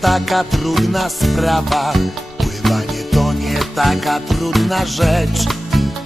taka trudna sprawa. Pływanie to nie taka trudna rzecz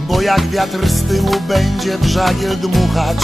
Bo jak wiatr z tyłu będzie w żagiel dmuchać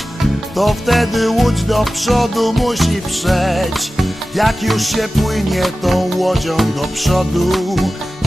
To wtedy łódź do przodu musi przeć Jak już się płynie tą łodzią do przodu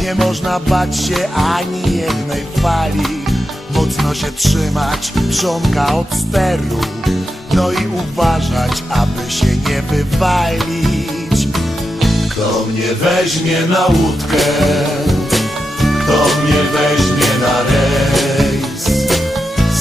Nie można bać się ani jednej fali. Mocno się trzymać trzonka od steru No i uważać, aby się nie wywalić Kto mnie weźmie na łódkę Kto mnie weźmie na rejs.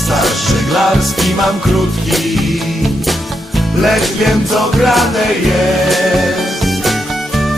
Staż żeglarski mam krótki Lecz wiem co grane jest.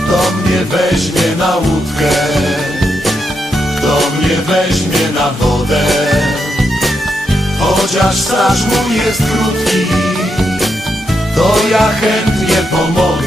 Kto mnie weźmie na łódkę kto mnie weźmie na wodę. Chociaż staż mój jest krótki To ja chętnie pomogę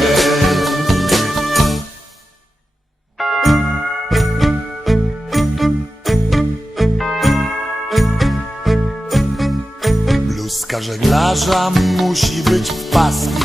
Bluzka żeglarza musi być w paski.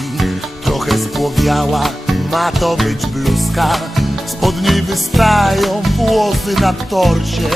Trochę spłowiała, ma to być bluzka. Spod niej wystają włosy na torsie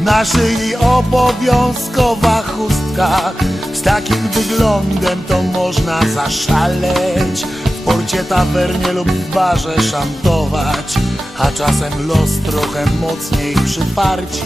Na szyi obowiązkowa chustka. Z takim wyglądem to można zaszaleć. W porcie, tawernie lub w barze szantować. A czasem los trochę mocniej przyparci.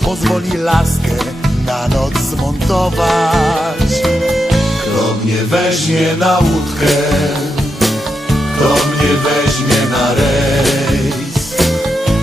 Pozwoli laskę na noc zmontować. Kto mnie weźmie na łódkę Kto mnie weźmie na rejs.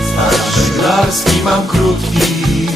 Staż żeglarski mam krótki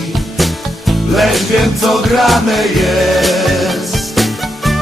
Lecz wiem co grane jest.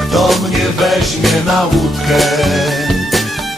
Kto mnie weźmie na łódkę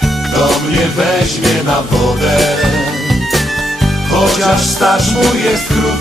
Kto mnie weźmie na wodę. Chociaż staż mój jest krótki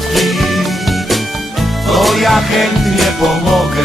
To ja chętnie pomogę.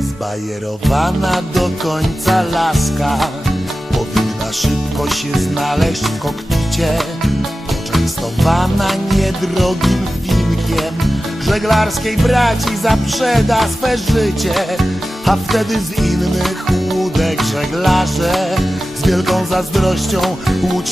Zbajerowana do końca laska. Powinna szybko się znaleźć w kokpicie. Poczęstowana niedrogim winkiem. Żeglarskiej braci zaprzeda swe życie. A wtedy z innych żeglarze. Z wielką zazdrością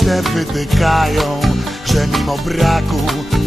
tę wytykają Że mimo braku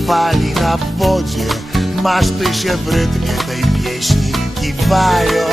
fali na wodzie Maszty się w rytmie tej pieśni kiwają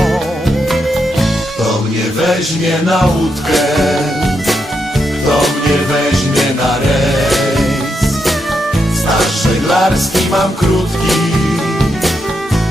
Kto mnie weźmie na łódkę Kto mnie weźmie na rejs. Staż żeglarski mam krótki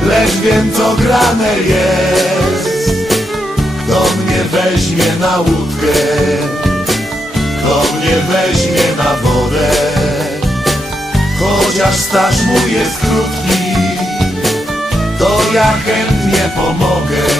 Lecz wiem co grane jest Kto mnie weźmie na wodę Chociaż staż mój jest krótki To ja chętnie pomogę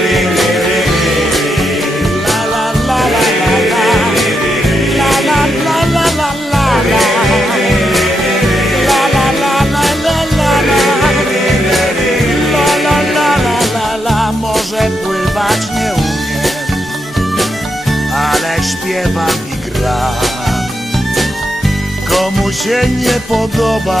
się nie podoba.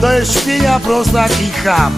To jest świnia prostak i ham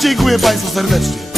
Dziękuję Państwu serdecznie